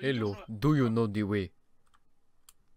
Hello, do you know the way?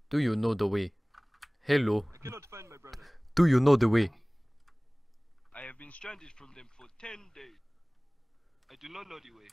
Do you know the way? Hello, I cannot find my brother. do you know the way? I have been stranded from them for 10 days. I do not know the way.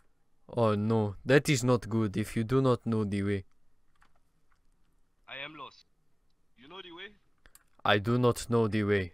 Oh no, that is not good if you do not know the way. I am lost. You know the way? I do not know the way.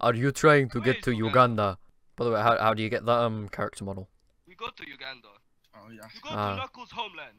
Are you trying to Where get to Uganda? Uganda? By the way, how, how do you get that um character model? We go to Uganda. Oh yeah. You go Ah. to Knuckles' homeland.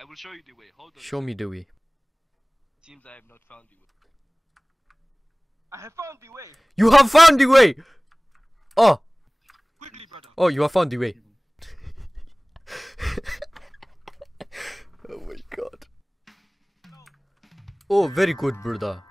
I will show you the way. Hold on. Show me the way. Seems I have not found the way. I have found the way. You have found the way! Oh, Quickly, brother. oh, you have found the way. oh my god. Oh, very good, brother.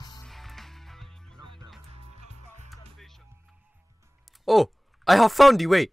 Oh, I have found the way.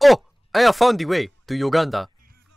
Oh, I have found the way to Uganda.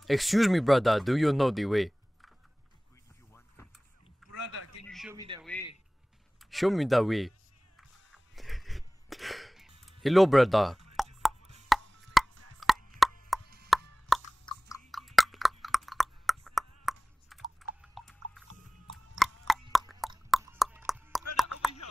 Excuse me, brother, do you know the way? Brother, can you show me the way? Show me the way. Hello, brother. Brother, over here.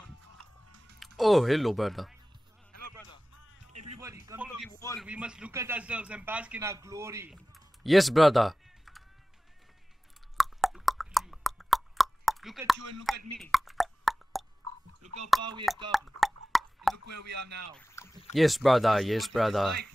Oh, hello, brother. Hello, brother. Everybody, come to the wall. We must look at ourselves and bask in our glory. Yes, brother. Look at you and look at me. Look how far we have come. And look where we are now. Yes, brother. Yes, what brother. like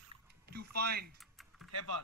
to find heaven.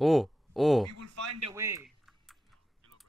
Oh, oh, We will find a way.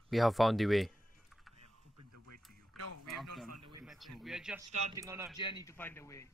we have found the way. No, we have not found a way, my friend. We are just starting on our journey to find a way.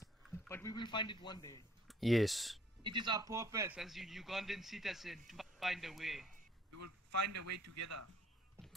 But we will find it one day. Yes. It is our purpose as you Ugandan citizen to find a way. We will find a way together.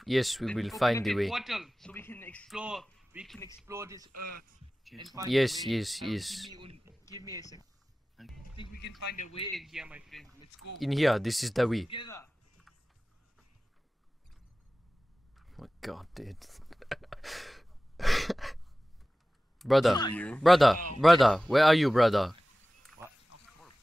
Yes, we Let will find the a way. Portal so we can explore. We can explore this earth and find a Yes, way. yes, yes. Give me, give me a second. I think we can find a way in here, my friend. Let's go. In here, this is the way. Together. Oh my god, dude. brother, you? brother, brother, where are you, brother?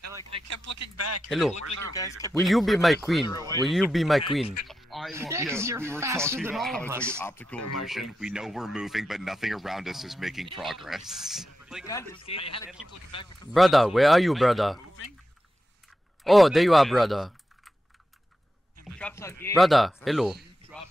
I like I kept looking back. Hello. And it looked like you guys kept Will you be my queen? Will you be my queen? I will, Yeah, 'cause you're we were faster talking than about all how of it's us. like an optical illusion. We know we're moving, but nothing around us is making progress. Like I, was- I had to keep looking back. because Brother, where are you, brother? Oh, there you are, brother. Traps are gay. Brother, hello. Traps.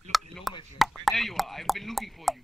Hello, hello, my friend. There you are. I've been looking for you.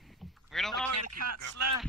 Where'd all the No, cat the people cat's left.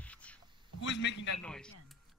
Who is making that noise?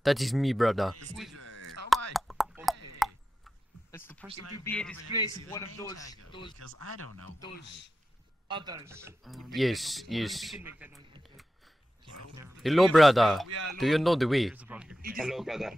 That is me, brother. Who is Oh my! Okay. That's the person It would be a disgrace if one of those those because I don't know. those others. would make um, Yes, that noise. Only yes. We can make that noise. my friend. Hello, brother. We Do you know the way? It is, Hello, brother.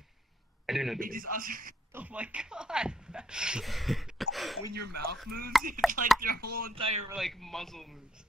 I don't know the it way. is us. Oh my god. when your mouth moves, it's like your whole entire like muzzle moves.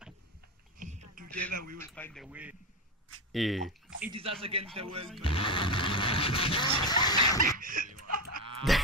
Together we will find a way. Eh. It is us against the world.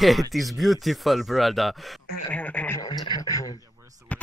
it is beautiful, brother. Yeah, where's the way?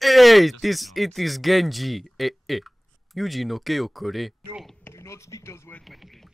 Hey, it is it is Genji. Eh, eh. Yuji no Keyokore. No, do not speak those words, my friend.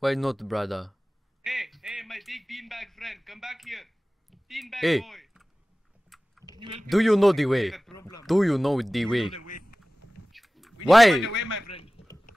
Why not, brother? Hey, hey, my big beanbag friend, come back here. Beanbag Hey. boy. Can you help me Do you know the way? Do you know the way? Why?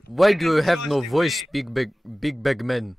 Why do you have no voice, big bag, big bag man?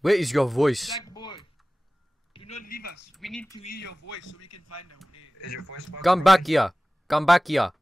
Where is your voice? We need to hear your voice so we can find a way. Come back here. Come back here.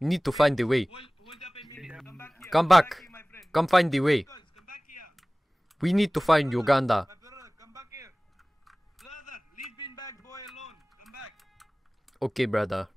You need to find the way. Come back. Come back. Come find the way. We need to find Uganda. My brother, come back here. Brother, leave beanbag boy alone. Come back. Okay, brother.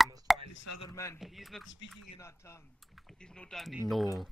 I must find This other man, he is not speaking in our tongue. He's not our native No. tongue.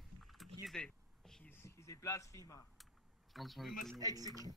He's a, he's, he's a blasphemer. We must execute.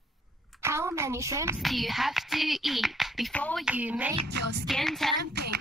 How many shrimps do you have to eat before you make your skin turn pink?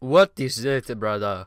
What is that, brother?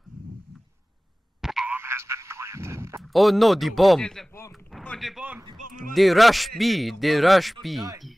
Oh no, the bomb. There's a bomb. Oh, the bomb. The bomb. They rush. B. There's no They rush B. die.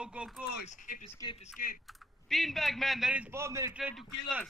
Go, go, go. Escape, escape, escape. Beanbag man, there is bomb. They're trying to kill us.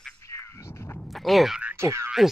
Oh, oh, oh. Oh, my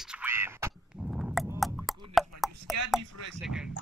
goodness man, you scared me for a second.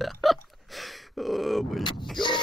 Oh my god.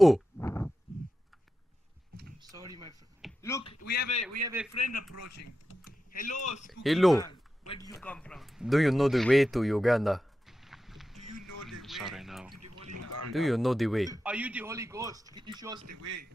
Oh, Sorry, my friend. Look, we have a we have a friend approaching. Hello, Hello. man. Where do you come from? do you know the way to Uganda? Do you know the way sorry, no. to the Holy Land? Do you know the way? Are you the Holy Ghost? Can you show us the way?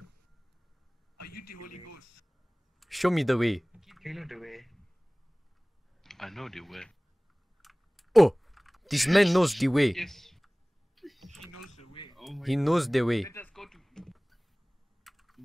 Are you the Holy Ghost? Show me the way. You know the way. I know the way. Oh, this man knows the way. Yes. He knows the way. Oh my He knows the way. Let us go to.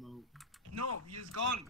no. No, he is gone.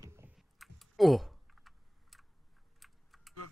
Oh, You have,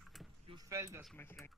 you failed us, my friend.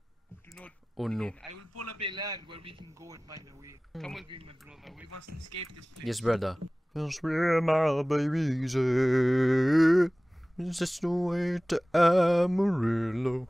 Do oh no. I will pull up a land where we can go and find a way. Hmm. Come with me, my brother. We must escape this place. Yes, brother. That's where my baby's at. It's the way to Amarillo.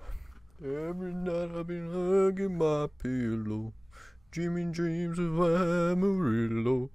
Every night I've been hugging my pillow. Dreaming dreams of Amarillo.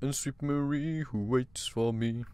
And sweet Marie who waits for me.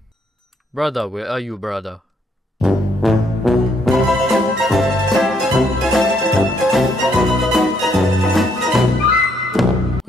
Brother, where are you, brother?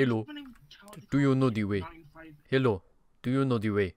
Hello. Do you know the way? Hello. Do you know the way?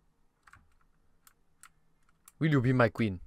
Will you be my queen?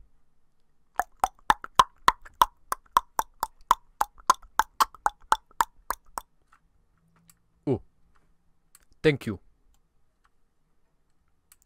Oh. Thank you.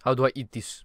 How do I eat this?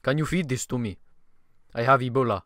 Can you feed this to me? I have Ebola.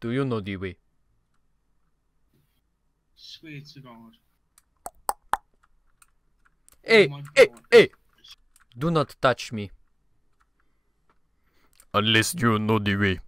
Do you know the way? Swear to God. Hey, my hey, God. hey! Do not touch me. Unless you know the way.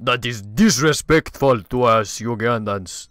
That is disrespectful to us Ugandans.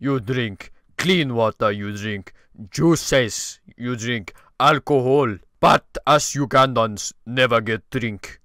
You drink clean water, you drink juices, you drink alcohol, but us Ugandans never get drink.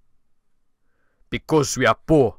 Because we are poor.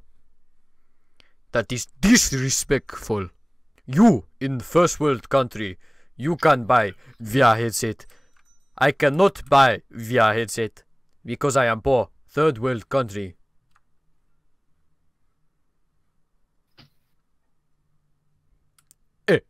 That is disrespectful. You in first world country, you can buy VR headset. I cannot buy VR headset because I am poor. Third world country. Eh.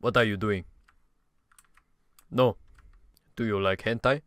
What are you doing? No. Do you like hentai?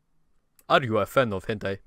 Are you a fan of hentai?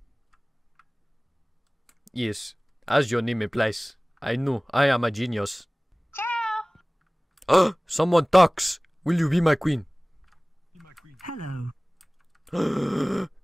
Yes, as your name implies. I know, I am a genius. Ah, someone talks. Will you be my queen? Hello.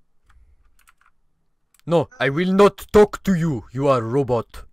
No, I will not talk to you. You are a robot.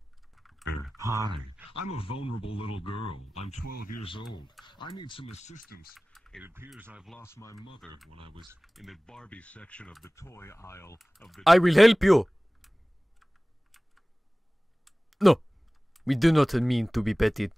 Hi, I'm a vulnerable little girl. I'm 12 years old. I need some assistance. It appears I've lost my mother when I was in the Barbie section of the toy aisle of the. I will help you. No, we do not mean to be petted.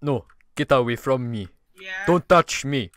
No, get away from me. Yeah. Don't touch me.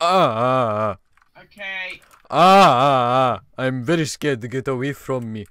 Ah, ah, ah. Okay. Ah, ah, ah. I'm very scared to get away from me.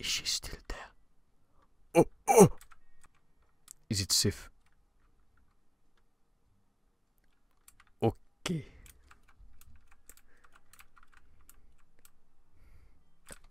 Is she still there? Oh, oh! Is it safe? Okay.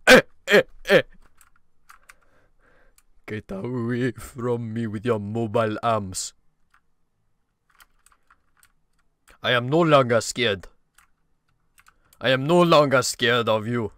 Eh, eh, eh! Get away from me with your mobile arms. I am no longer scared. I am no longer scared of you.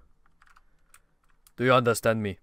Do you understand me?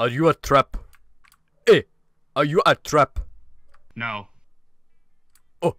Are you a trap? Eh, are you a trap? No. Oh,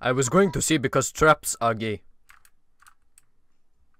I was going to say because traps are gay.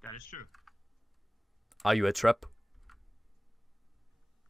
That is true. Are you a trap?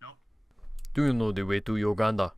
No. Do you know the way to Uganda?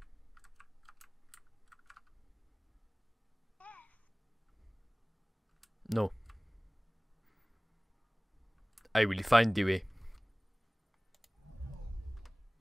No. I will find the way.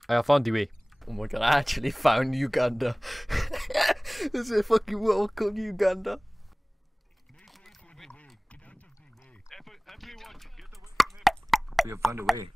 I have found the way. Oh my god, I actually found Uganda. It's a fucking welcome Uganda. We have found a way.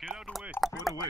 Get out of the way. Get away.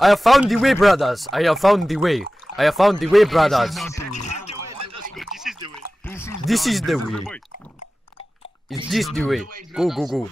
I have found the way, brothers. I have found the way. I have found the way, brothers. This is the way. Is this the way? Go, go, go.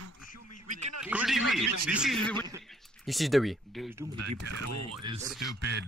What do you mean? This the way. This is the way. There's too many people. is stupid.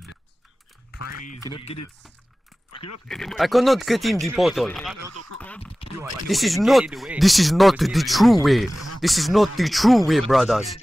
Cannot get it. I cannot get in the portal. This is not. This is not the true way. This is not the true way, brothers.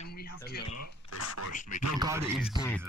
Your God is dead.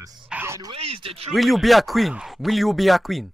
Will you be a queen? Will you be a queen?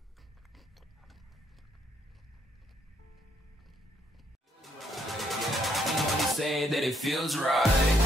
saying that it feels right